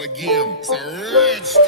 Again, it's a rich.